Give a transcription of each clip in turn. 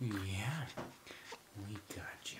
Yeah, we got you.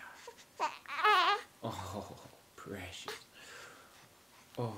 Oh, precious. Oh,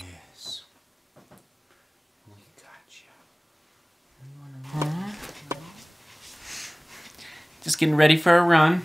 yes. We got you. Just getting ready for a run.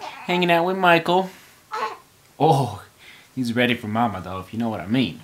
Hanging out with Michael. Oh, he's ready for Mama, though, if you know what I mean.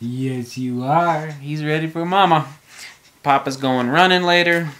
Yes, you are. He's ready for Mama. Papa's going running later.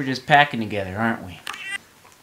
We're just packing together, aren't we?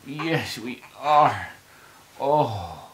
Yes, we are. Oh.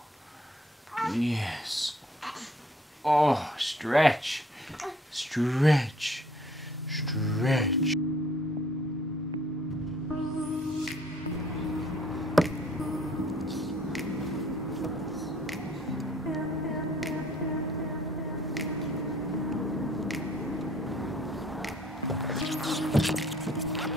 Yes. Oh, stretch. Stretch. Stretch.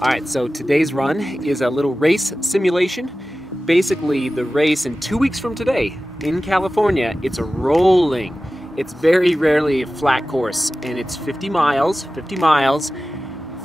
All right, so today's run is a little race simulation. Basically, the race in two weeks from today in California, it's a rolling. It's very rarely a flat course, and it's 50 miles, 50 miles.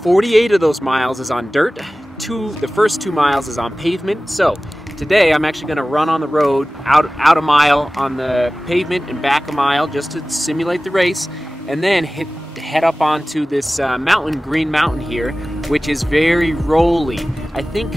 48 of those miles is on dirt. Two, the first two miles is on pavement. So today I'm actually gonna run on the road, out, out a mile on the pavement and back a mile just to simulate the race, and then hit, head up onto this uh, mountain, Green Mountain here, which is very rolly. I think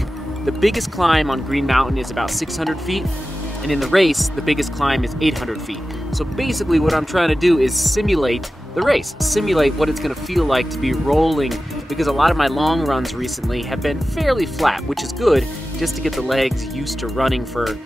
the biggest climb on Green Mountain is about 600 feet, and in the race, the biggest climb is 800 feet. So basically what I'm trying to do is simulate the race, simulate what it's gonna feel like to be rolling, because a lot of my long runs recently have been fairly flat, which is good, just to get the legs used to running for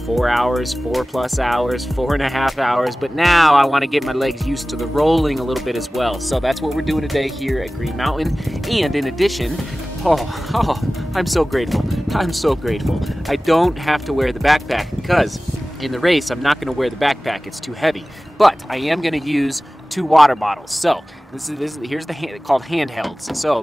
four hours, four plus hours, four and a half hours, but now I want to get my legs used to the rolling a little bit as well. So that's what we're doing today here at Green Mountain. And in addition, oh, oh, I'm so grateful. I'm so grateful. I don't have to wear the backpack because in the race, I'm not going to wear the backpack. It's too heavy. But I am going to use two water bottles. So this is, this is here's the hand, called handhelds. So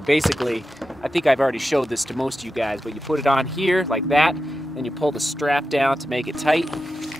basically, I think I've already showed this to most of you guys, but you put it on here like that, then you pull the strap down to make it tight.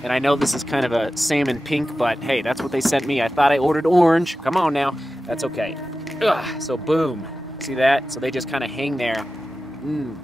And I know this is kind of a salmon pink, but hey, that's what they sent me. I thought I ordered orange. Come on now. That's okay. Ugh, so boom. See that? So they just kind of hang there. Mm.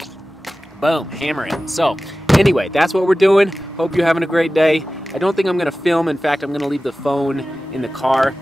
Boom, hammer it. So anyway, that's what we're doing. Hope you're having a great day. I don't think I'm gonna film. In fact, I'm gonna leave the phone in the car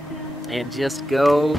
and just go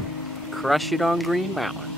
crush it on Green Mountain.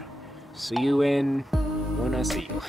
See you in when I see you.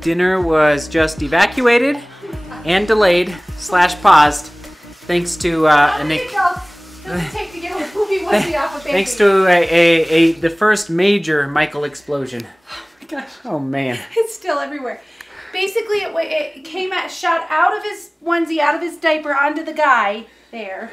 Dinner was just evacuated and delayed slash paused thanks to uh, a Nick. Thanks to a, a, a the first major Michael explosion. Oh my gosh. Oh man. It's still everywhere. Basically, it, it came at shot out of his onesie, out of his diaper onto the guy there,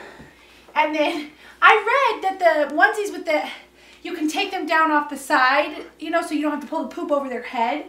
and then I read that the onesies with the you can take them down off the side, you know, so you don't have to pull the poop over their head.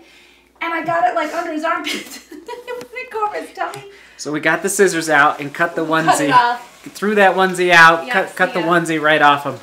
And I got it like under his armpit, and put it go over his tummy. So we got the scissors out and cut the Cut onesie. it off. Threw that onesie out. Yeah, cut cut the onesie right off him.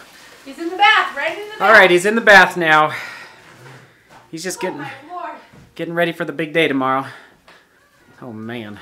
He's in the bath, right in the bath. All right, he's in the bath now. He's just Oh getting. Getting ready for the big day tomorrow. Oh man.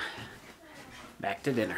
Back to dinner.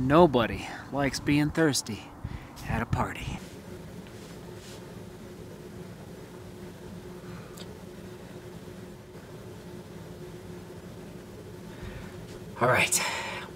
Nobody likes being thirsty at a party. All right,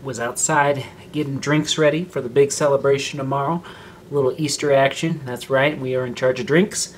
was outside getting drinks ready for the big celebration tomorrow. Little Easter action. That's right, we are in charge of drinks.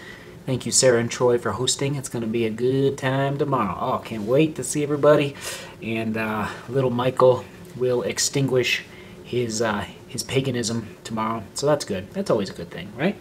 Thank you, Sarah and Troy, for hosting. It's going to be a good time tomorrow. Oh, can't wait to see everybody. And uh, little Michael will extinguish his uh, his paganism tomorrow. So that's good. That's always a good thing, right?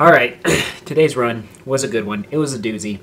All right, today's run was a good one. It was a doozy.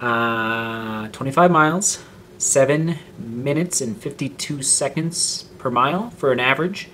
Uh, 25 miles, 7 minutes and 52 seconds per mile for an average.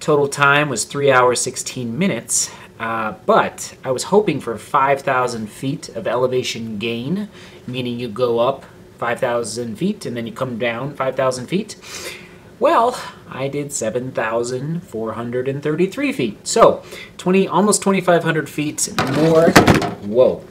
Total time was 3 hours 16 minutes. Uh, but I was hoping for 5,000 feet of elevation gain, meaning you go up 5,000 feet and then you come down 5,000 feet. Well, I did 7,433 feet. So, 20, almost 2,500 feet more. Whoa.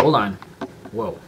Hold on. Whoa.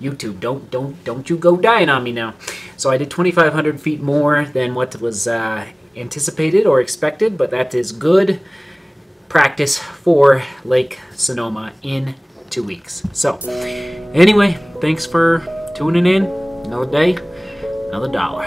YouTube, don't, don't, don't you go dying on me now. So I did 2,500 feet more than what was uh, anticipated or expected, but that is good practice for Lake Sonoma in two weeks. So, anyway, thanks for tuning in. Another day, another dollar.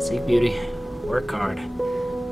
Seek beauty, work hard,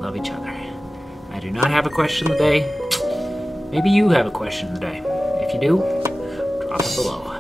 love each other. I do not have a question today. Maybe you have a question today. If you do, drop it below.